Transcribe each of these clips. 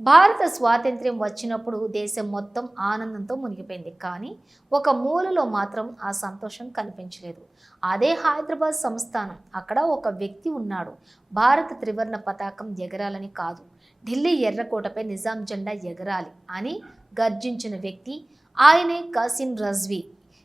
భారత స్వాతంత్ర్యం వచ్చినప్పుడు దేశం మొత్తం ఆనందంతో మునిగిపోయింది. కానీ ఒక మూలలో మాత్రం ఆ సంతోషం కనిపించలేదు. అదే హైదరాబాద్ సంస్థానం. అక్కడ ఒక వ్యక్తి ఉన్నాడు. భారత త్రివర్ణ పతాకం ఎగరాలని కాదు. ఢిల్లీ ఎర్రకోటపై నిజాం జెండా ఎగరాలి అని గర్జించిన వ్యక్తి ఆయనే కసిన్ రజ్వీ.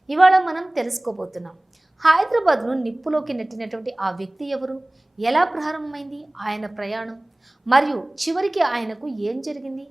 ఇవాళ మనం తెలుసుకోబోతున్నాం. హైదరాబాద్ను నిప్పులోకి నెట్టినటువంటి ఆ వ్యక్తి ఎవరు? ఎలా ప్రారంభమైంది ఆయన ప్రయాణం? మరియు చివరికి ఆయనకు ఏం జరిగింది?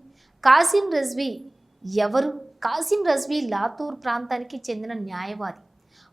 కాసిం రజ్వీ ఎవరు? కాసిం రజ్వీ లాతూర్ ప్రాంతానికి చెందిన న్యాయవాది.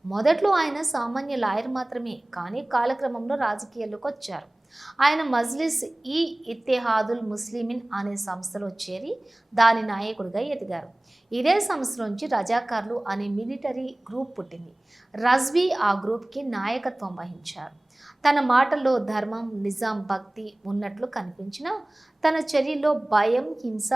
మొదట్లో ఆయన సామాన్య లాయర్ మాత్రమే కానీ కాలక్రమంలో రాజకీయాల్లోకి వచ్చారు. ఆయన మజ్లిస్ ఈ ఇత్తెహాదుల్ ముస్లిమిన్ అనే సంస్థలో చేరి దాని నాయకుడిగా ఎదిగారు. ఇదే సంస్థ నుంచి రజాకార్లు అనే మిలిటరీ గ్రూప్ పుట్టింది. రజ్వీ ఆ గ్రూప్కి నాయకత్వం వహించారు. తన మాటల్లో ధర్మం నిజాం భక్తి ఉన్నట్లు కనిపించిన తన చర్యలో భయం హింస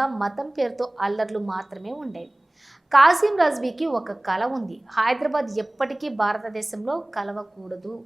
మతం పేరుతో అల్లర్లు మాత్రమే ఉండేవి. కాసిం రజ్వీకి ఒక కళ ఉంది. హైదరాబాద్ ఎప్పటికీ భారతదేశంలో కలవకూడదు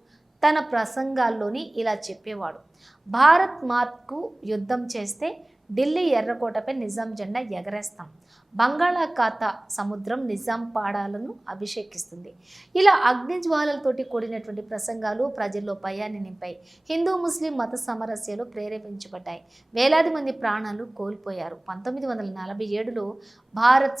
తన ప్రసంగాల్లోని ఇలా చెప్పేవాడు భారత్ మాత్కు యుద్ధం చేస్తే ఢిల్లీ ఎర్రకోటపై నిజాం జెండా ఎగరేస్తాం. బంగాళాఖాత సముద్రం నిజాం పాడాలను అభిషేకిస్తుంది. ఇలా అగ్నిజ్వాలలతోటి కూడినటువంటి ప్రసంగాలు ప్రజల్లో భయాన్ని నింపాయి. హిందూ ముస్లిం మత సమరస్యలు ప్రేరేపించబడ్డాయి. వేలాది మంది ప్రాణాలు కోల్పోయారు. పంతొమ్మిది వందల నలభై ఏడులో భారత్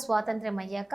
స్వాతంత్ర్యం అయ్యాక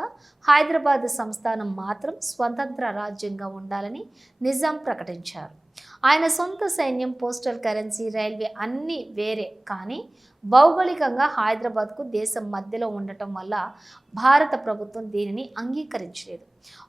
హైదరాబాద్ సంస్థానం మాత్రం స్వతంత్ర రాజ్యంగా ఉండాలని నిజాం ప్రకటించారు. ఆయన సొంత సైన్యం పోస్టల్ కరెన్సీ రైల్వే అన్నీ వేరే. కానీ భౌగోళికంగా హైదరాబాద్కు దేశం మధ్యలో ఉండటం వల్ల భారత ప్రభుత్వం దీనిని అంగీకరించలేదు.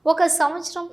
ఒక సంవత్సరం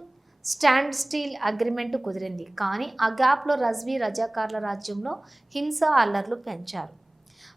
స్టాండ్ స్టీల్ అగ్రిమెంట్ కుదిరింది. కానీ ఆ గ్యాప్లో రజ్వీ రజాకార్ల రాజ్యంలో హింస అల్లర్లు పెంచారు.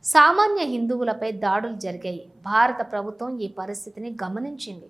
సామాన్య హిందువులపై దాడులు జరిగాయి. భారత ప్రభుత్వం ఈ పరిస్థితిని గమనించింది.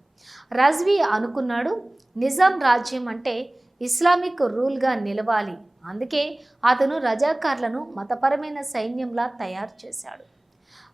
రజ్వీ అనుకున్నాడు నిజాం రాజ్యం అంటే ఇస్లామిక్ రూల్గా నిలవాలి. అందుకే అతను రజాకార్లను మతపరమైన సైన్యంలా తయారు చేశాడు.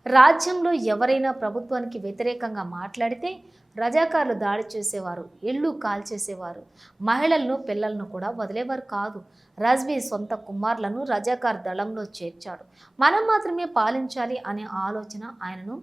రాజ్యంలో ఎవరైనా ప్రభుత్వానికి వ్యతిరేకంగా మాట్లాడితే రజాకారులు దాడి చేసేవారు ఇళ్ళు కాల్చేసేవారు మహిళలను పిల్లలను కూడా వదిలేవారు కాదు. రజ్వీ సొంత కుమారులను రజాకార్ దళంలో చేర్చాడు. మనం మాత్రమే పాలించాలి అనే ఆలోచన ఆయనను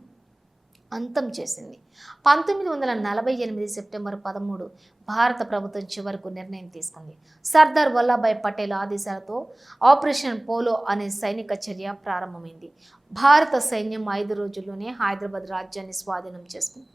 అంతం చేసింది. పంతొమ్మిది వందల నలభై ఎనిమిది సెప్టెంబర్ పదమూడు భారత ప్రభుత్వం చివరకు నిర్ణయం తీసుకుంది. సర్దార్ వల్లభాయ్ పటేల్ ఆదేశాలతో ఆపరేషన్ పోలో అనే సైనిక చర్య ప్రారంభమైంది. భారత సైన్యం ఐదు రోజుల్లోనే హైదరాబాద్ రాజ్యాన్ని స్వాధీనం చేసుకుంది.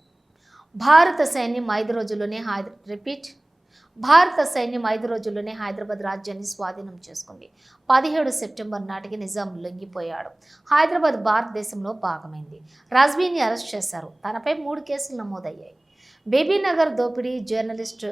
భారత సైన్యం ఐదు రోజుల్లోనే హైదరా రిపీట్ భారత సైన్యం ఐదు రోజుల్లోనే హైదరాబాద్ రాజ్యాన్ని స్వాధీనం చేసుకుంది. పదిహేడు సెప్టెంబర్ నాటికి నిజాం లొంగిపోయాడు. హైదరాబాద్ భారతదేశంలో భాగమైంది. రజ్వీని అరెస్ట్ చేశారు. తనపై మూడు కేసులు నమోదయ్యాయి. బేబీనగర్ దోపిడీ జర్నలిస్ట్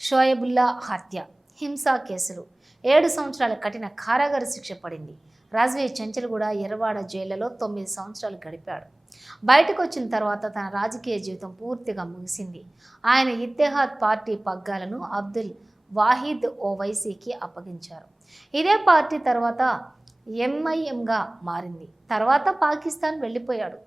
షోయబుల్లా హత్య హింసా కేసులు. ఏడు సంవత్సరాల కఠిన కారాగార శిక్ష పడింది. రాజ్వీ చెంచల్గూడ ఎర్రవాడ జైళ్ళలో తొమ్మిది సంవత్సరాలు గడిపాడు. బయటకు వచ్చిన తర్వాత తన రాజకీయ జీవితం పూర్తిగా ముగిసింది. ఆయన ఇత్తెహాద్ పార్టీ పగ్గాలను అబ్దుల్ వాహిద్ ఓవైసీకి అప్పగించారు. ఇదే పార్టీ తర్వాత ఎంఐఎంగా మారింది. తర్వాత పాకిస్తాన్ వెళ్ళిపోయాడు.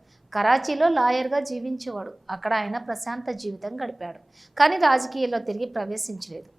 కరాచీలో లాయర్గా జీవించేవాడు. అక్కడ ఆయన ప్రశాంత జీవితం గడిపాడు. కానీ రాజకీయాల్లో తిరిగి ప్రవేశించలేదు.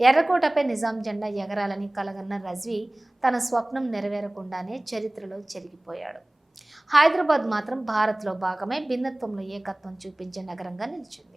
ఎర్రకోటపై నిజాం జెండా ఎగరాలని కలగన్న రజ్వీ తన స్వప్నం నెరవేరకుండానే చరిత్రలో చెరిగిపోయాడు. హైదరాబాద్ మాత్రం భారత్లో భాగమే భిన్నత్వంలో ఏకత్వం చూపించే నగరంగా నిలిచింది.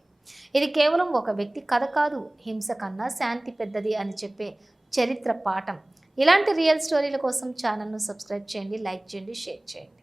ఇది కేవలం ఒక వ్యక్తి కథ కాదు హింస కన్నా శాంతి పెద్దది అని చెప్పే చరిత్ర పాఠం. ఇలాంటి రియల్ స్టోరీల కోసం ఛానల్ను సబ్స్క్రైబ్ చేయండి లైక్ చేయండి షేర్ చేయండి.